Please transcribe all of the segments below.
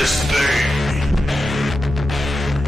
this thing.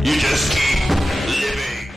You just keep living.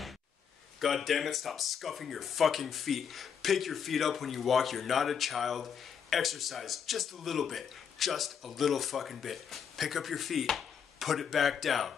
God damn it, stop scuffing your fucking feet. Pick your feet up when you walk. You're not a child. Exercise just a little bit. Just a little fucking bit. Pick up your feet. Put it back down.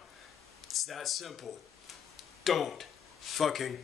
It's that simple. Don't fucking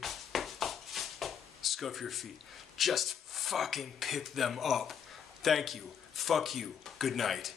scuff your feet. Just fucking pick them up. Thank you. Fuck you. Good night.